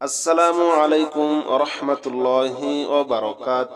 আসসালামু আলাইকুম রহমতুল্লাহি ও বারকাত।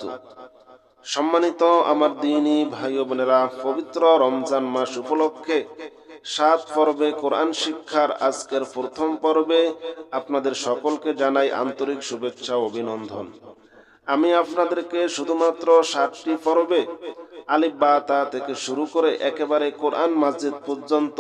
সম্মানিত আমার দিনী ভাই বোনেরা, পবিত্র রমজান মাস উপলক্ষে সাত পর্বে কোরআন শিক্ষার আজকের প্রথম পর্বে আপনাদের সকলকে জানাই আন্তরিক শুভেচ্ছা অভিনন্দন। আমি আপনাদেরকে শুধুমাত্র সাতটি পর্বে আলিফ বা তা থেকে শুরু করে একেবারে কোরআন মাসজিদ পর্যন্ত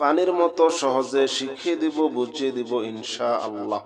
পানির মতো সহজে শিখিয়ে দিব, বুঝিয়ে দিব ইনশা আল্লাহ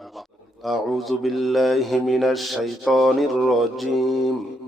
أعوذ بالله من الشيطان الرجيم.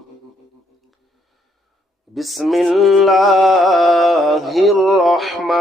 بسم الله الرحمن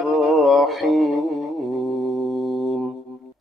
الرحيم.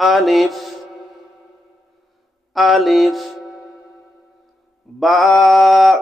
ألف ألف باء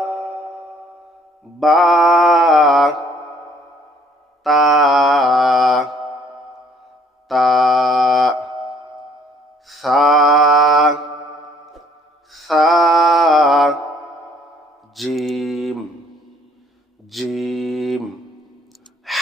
باء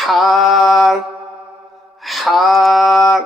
حا حا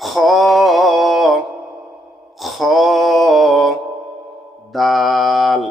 خا خا دال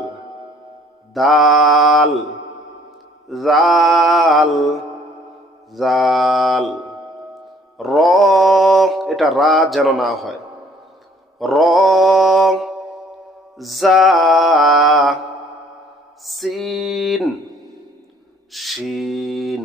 দাল জাল জাল র এটা রা যেন না হয় র জা সিন শিন,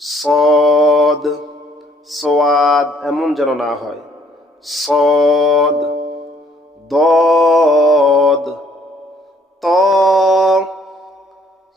সদ সোয়াদ এমন যেন না হয়। সদ, দদ, ত,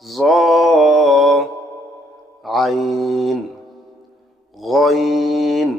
জ, আইন, গইন,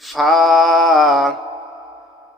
ফা,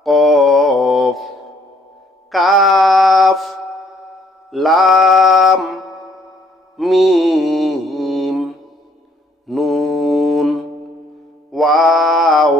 কফ, কাফ, লাম মিম, নুন, ওয়াও,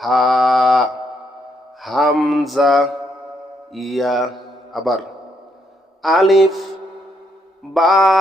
হা, হামজা, ইয়া, আবার আলিফ, বা,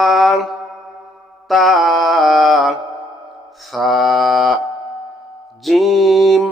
তা সা জিম,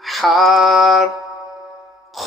হা, খ,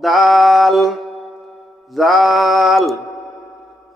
দাল, জাল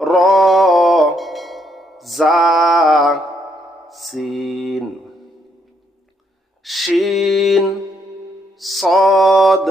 র জা সিন শিন সদ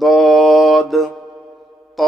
দদ ত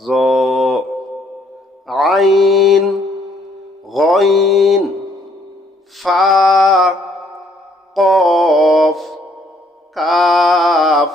জ আইন গইন ফা কফ কাফ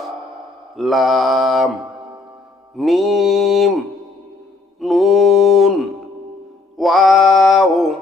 লাম মিম, নুন, ওয়াও,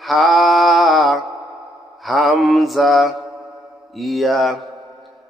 হা, হামজা, ইয়া।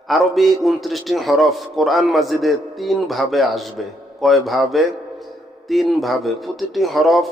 আরবি উনত্রিশটি হরফ কোরআন মাজিদে তিন ভাবে আসবে। কয় ভাবে? তিন ভাবে। প্রতিটি হরফ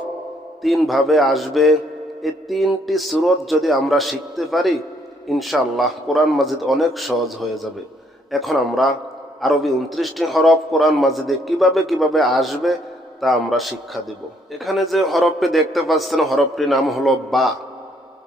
তিন ভাবে আসবে। এই তিনটি সুরত যদি আমরা শিখতে পারি ইনশাল্লাহ কোরআন মাজিদ অনেক সহজ হয়ে যাবে। এখন আমরা আরবি উনত্রিশটি হরফ কোরআন মাজিদে কীভাবে কীভাবে আসবে তা আমরা শিক্ষা দিব। এখানে যে হরফটি দেখতে পাচ্ছেন, হরফটির নাম হলো বা।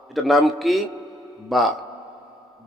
এটার নাম কি? বা।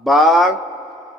বা,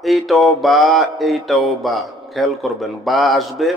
এইটাও বা এইটাও বা। খেয়াল করবেন, বা আসবে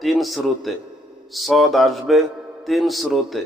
তিন শ্রুতে সদ আসবে তিন শ্রুতে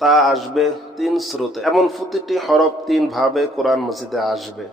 তা আসবে তিন শ্রুতে এমন প্রতিটি হরফ তিন ভাবে কোরআন মসজিদে আসবে,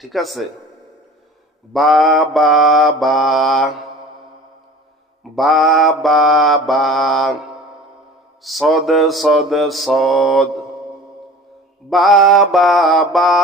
ঠিক আছে? বা বা বা বা বা বা সদ সদ সদ বা বা বা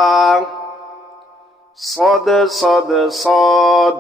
সদ সদ সদ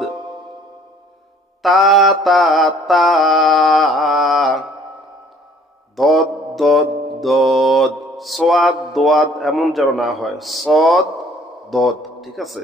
তা তা তা দদ দদ দদ সোয়াদ দোয়াদ এমন যেন না হয়। সদ দদ ঠিক আছে?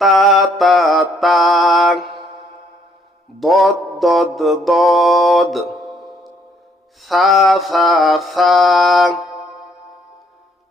তা তা তা। দদ দদ দদ। সা সা সা।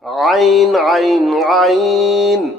আইন আইন আইন।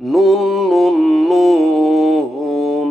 নুন নুন নুন।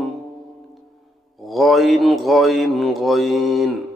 গইন গইন গইন।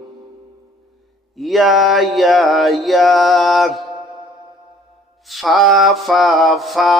ইয়া ইয়া ইয়া। ফা ফা ফা।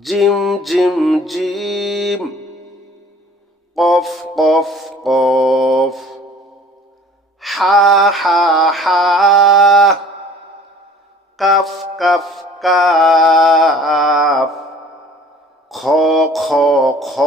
জিম জিম জিম। কফ কফ কফ। হা হা হা। কাফ কাফ কাফ। খ খ খ।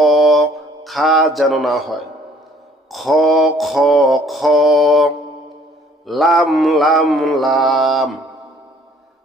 খা যেন না হয়। খ খ খ। লাম লাম লাম।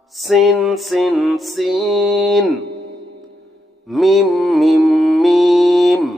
সিন সিন সিন। মিম মিম মিম।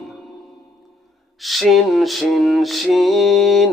শিন শিন শিন।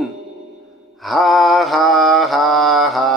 হা হা হা হা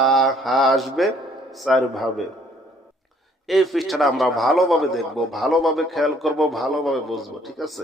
হা আসবে চার ভাবে। এই পৃষ্ঠাটা আমরা ভালোভাবে দেখব, ভালোভাবে খেয়াল করব, ভালোভাবে বুঝব, ঠিক আছে?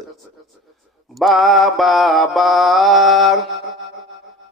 বা বা বা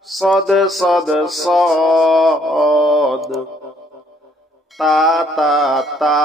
সদ সদ সদ। তা তা তা।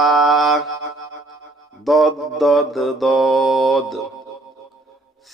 দদ দদ দদ।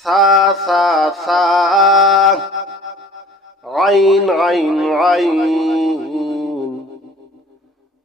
সা সা সা। আইন আইন আইন।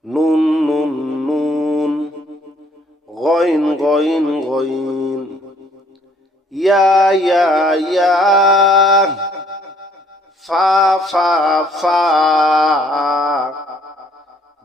নুন নুন নুন। গইন গইন গইন। ইয়া ইয়া ইয়া। ফা ফা ফা।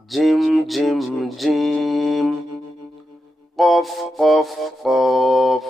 জিম জিম জিম। কফ কফ কফ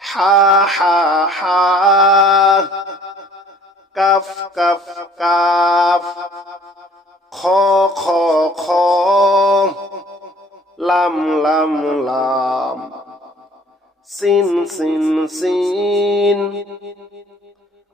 হা হা হা। কাফ কাফ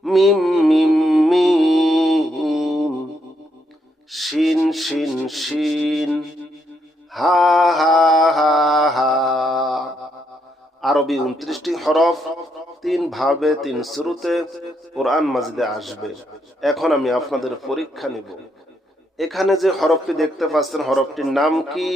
মিম মিম মিম। শিন শিন শিন। হা হা হা হা। আরবি উনত্রিশটি হরফ, তিন ভাবে, তিন শুরুতে কোরআন মাজিদে আসবে। এখন আমি আপনাদের পরীক্ষা নিব। এখানে যে হরফটি দেখতে পাচ্ছেন, হরফটির নাম কি?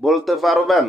বলতে পারবেন?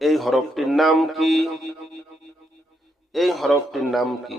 এই হরফটির নাম কি? এই হরফটির নাম কি?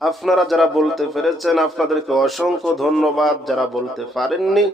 আপনারা যারা বলতে পেরেছেন, আপনাদেরকে অসংখ্য ধন্যবাদ। যারা বলতে পারেননি,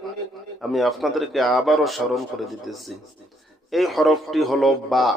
আমি আপনাদেরকে আবারও স্মরণ করে দিতেছি। এই হরফটি হলো বা।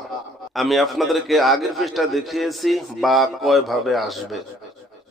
আমি আপনাদেরকে আগের পৃষ্ঠা দেখিয়েছি, বা কয় ভাবে আসবে।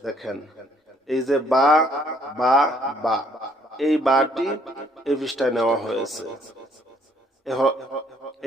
দেখেন, এই যে বা বা বা, এই বাটি এই পৃষ্ঠায় নেওয়া হয়েছে।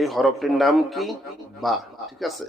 এই হরফটির নাম কি? বা, ঠিক আছে?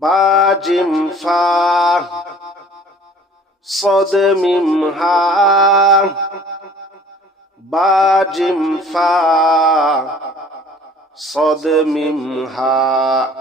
باجم فا صد ميم ها باجم فا صد ميم ها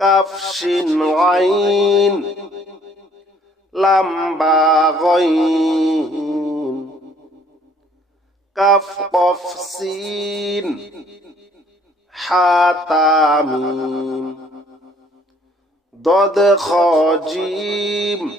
كفش عين لم باغين كف قف سين حتى ميم ضد خاجيم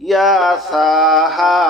يا ثاها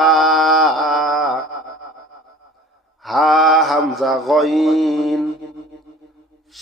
ها همزة غين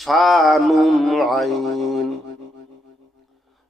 فانون عين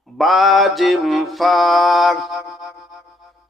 باجم فا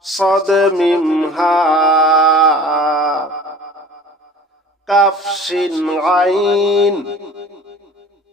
صد ميم ها كفش عين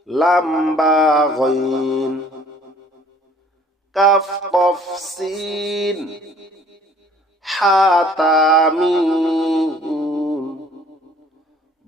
لمبا غین کف قف سین حاتامین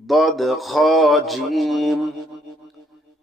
ضد خاجیم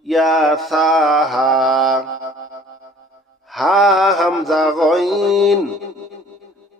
یا ثاها ها همزه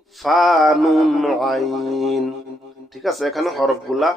فانون عین. ঠিক আছে, এখানে হরফগুলা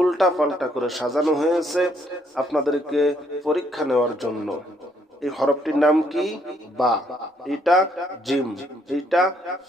উল্টা পাল্টা করে সাজানো হয়েছে আপনাদেরকে পরীক্ষা নেওয়ার জন্য। এই হরফটির নাম কি? বা। এটা জিম, এটা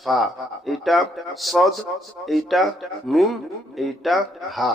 ফা, এটা সদ এটা মিম এটা হা।